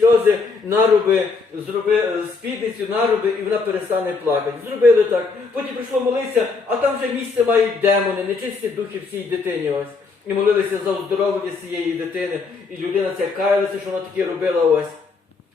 сльози, наруби, зроби е, спідницю, наруби, і вона перестане плакати. Зробили так. Потім прийшло молитися, а там вже місце мають демони, нечисті духи в цій дитині ось. І молилися за оздоровлення цієї дитини. І людина ця каялася, що вона таке робила ось.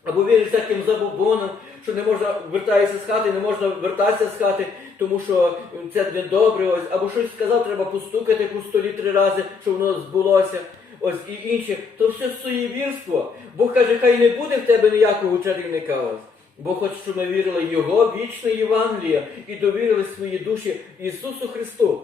Або вірить всяким забобонам, що не можна вертаєшся з хати, не можна вертатися з хати, тому що це недобре, ось, або щось сказав, треба постукати по столі три рази, щоб воно збулося. Ось і інше, то все суєвірство. Бог каже, хай не буде в тебе ніякого чарівника. Ось. Бог хоче, щоб ми вірили Його вічне Євангеліє і довірили свої душі Ісусу Христу.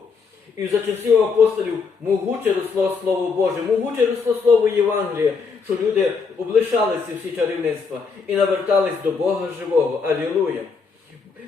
І за часів апостолів могуче росло Слово Боже, могуче росло Слово Євангелія, що люди облишалися всі чарівництва і навертались до Бога живого. Алілуя!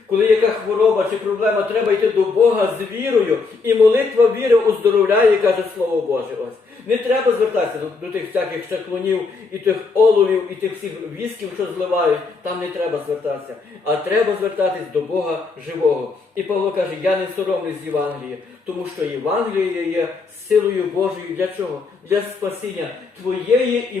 Коли яка хвороба чи проблема, треба йти до Бога з вірою, і молитва віри оздоровляє, каже Слово Боже. Ось. Не треба звертатися до, до тих всяких чаклунів і тих оловів, і тих всіх вісків, що зливають. Там не треба звертатися. А треба звертатись до Бога живого. І Павло каже, я не соромлюсь з Євангелія, тому що Євангеліє є силою Божою для чого? Для спасіння твоєї і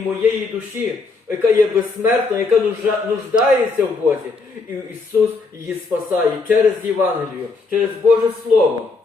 моєї душі яка є безсмертна, яка нуждається в Бозі. І Ісус її спасає через Євангелію, через Боже Слово.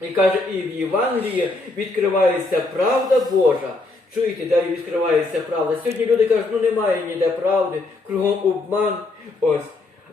І каже, і в Євангелії відкривається правда Божа. Чуєте, де відкривається правда? Сьогодні люди кажуть, ну немає ніде правди, кругом обман. Ось.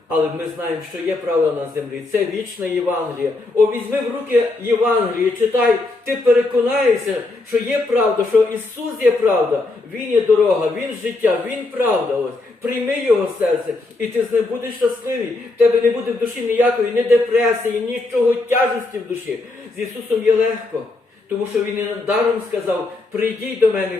Але ми знаємо, що є правда на землі. Це вічне Євангеліє. О, візьми в руки Євангеліє, читай, ти переконаєшся, що є правда, що Ісус є правда, Він є дорога, Він життя, Він правда. Ось. Прийми його серце, і ти з ним будеш щасливий. В тебе не буде в душі ніякої ні депресії, нічого тяжесті в душі. З Ісусом є легко. Тому що він і даром сказав: прийдіть до мене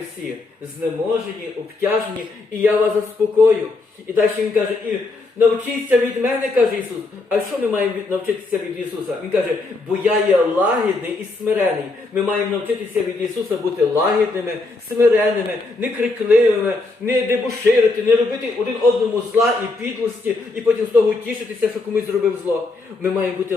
всі, знеможені, обтяжені, і я вас заспокою. І далі він каже, і навчіться від мене, каже Ісус. А що ми маємо навчитися від Ісуса? Він каже, бо я є лагідний і смирений. Ми маємо навчитися від Ісуса бути лагідними, смиреними, не крикливими, не дебоширити, не робити один одному зла і підлості, і потім з того тішитися, що комусь зробив зло. Ми маємо бути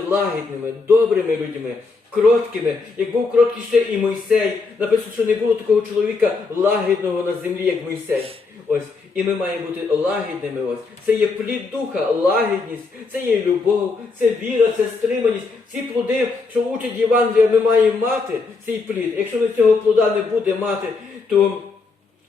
лагідними, добрими людьми кроткими, як був кроткий ще і Мойсей. Написано, що не було такого чоловіка лагідного на землі, як Мойсей. Ось. І ми маємо бути лагідними. Ось. Це є плід духа, лагідність, це є любов, це віра, це стриманість. Ці плоди, що учить Євангелія, ми маємо мати цей плід. Якщо ми цього плода не будемо мати, то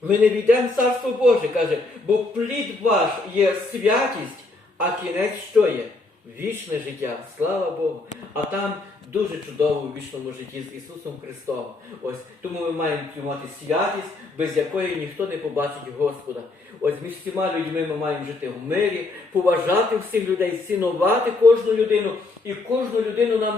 ми не війдемо в Царство Боже, каже, бо плід ваш є святість, а кінець що є? Вічне життя, слава Богу. А там дуже чудово у вічному житті з Ісусом Христом. Ось тому ми маємо мати святість, без якої ніхто не побачить Господа. Ось між всіма людьми ми маємо жити в мирі, поважати всіх людей, цінувати кожну людину, і кожну людину нам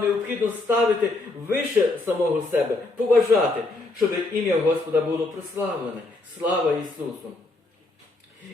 необхідно ставити вище самого себе, поважати, щоб ім'я Господа було прославлене. Слава Ісусу!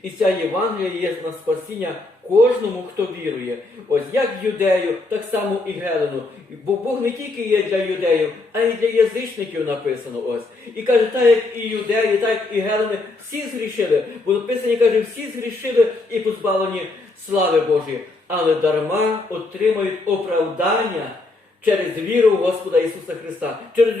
І ця Євангелія є на спасіння кожному, хто вірує. Ось як юдею, так само і Гелену. Бо Бог не тільки є для юдеїв, а й для язичників написано. Ось. І каже, так як і юдеї, так як і Гелени, всі згрішили. Бо написано, каже, всі згрішили і позбавлені слави Божої. Але дарма отримають оправдання через віру в Господа Ісуса Христа, через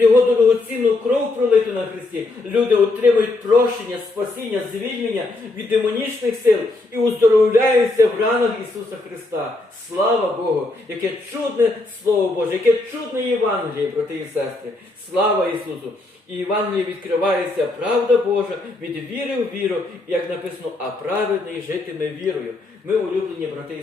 Його дорогоцінну кров пролиту на Христі, люди отримують прощення, спасіння, звільнення від демонічних сил і уздоровляються в ранах Ісуса Христа. Слава Богу! Яке чудне Слово Боже, яке чудне Євангеліє, брати і сестри! Слава Ісусу! І Євангелії відкривається правда Божа від віри в віру, як написано, а праведний житиме вірою. Ми, улюблені брати і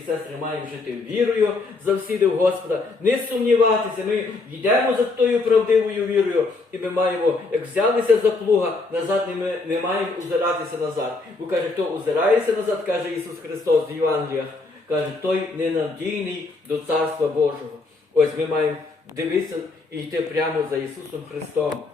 сестри, маємо жити вірою завсіди в Господа, не сумніватися. Ми йдемо за тою правдивою вірою, і ми маємо, як взялися за плуга, назад ми не маємо озиратися назад. Бо каже, хто озирається назад, каже Ісус Христос в Євангеліях, каже, той ненадійний до Царства Божого. Ось ми маємо дивитися і йти прямо за Ісусом Христом.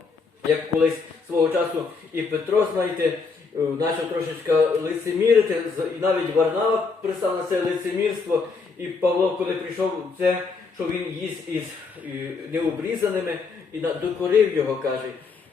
Як колись свого часу і Петро, знаєте, почав трошечки лицемірити, і навіть Варнава пристав на це лицемірство, і Павло, коли прийшов це, що він їсть із е, необрізаними, і докорив його, каже.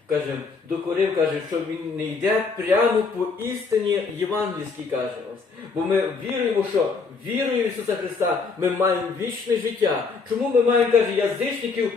Каже, докорив, каже, що він не йде прямо по істині євангельській, каже. Ось. Бо ми віруємо, що вірою Ісуса Христа ми маємо вічне життя. Чому ми маємо, каже, язичників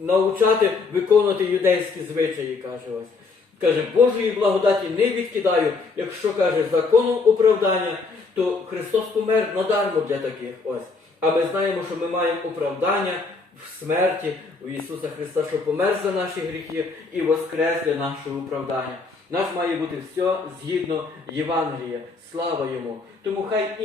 навчати виконувати юдейські звичаї, каже ось. Каже, Божої благодаті не відкидаю, якщо каже законом оправдання, то Христос помер надармо для таких. Ось. А ми знаємо, що ми маємо оправдання в смерті у Ісуса Христа, що помер за наші гріхи і воскрес для нашого оправдання. Наш має бути все згідно Євангелія. Слава йому. Тому хай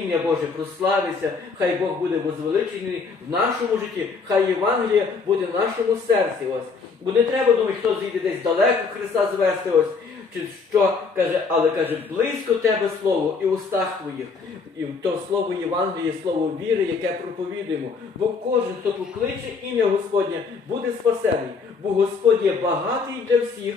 ім'я Боже прославиться, хай Бог буде возвеличений в нашому житті, хай Євангелія буде в нашому серці. Ось. Бо не треба думати, хто зійде десь далеко Христа звести ось. Чи що каже, але каже, близько тебе слово і устах твоїх, і то слово Євангеліє, слово віри, яке проповідуємо. Бо кожен, хто покличе ім'я Господнє, буде спасений, бо Господь є багатий для всіх,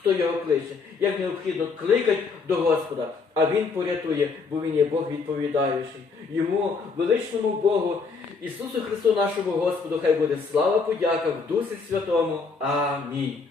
хто його кличе. Як необхідно кликать до Господа, а Він порятує, бо Він є Бог відповідаючий. Йому, величному Богу, Ісусу Христу, нашому Господу, хай буде слава подяка в Дусі Святому. Амінь.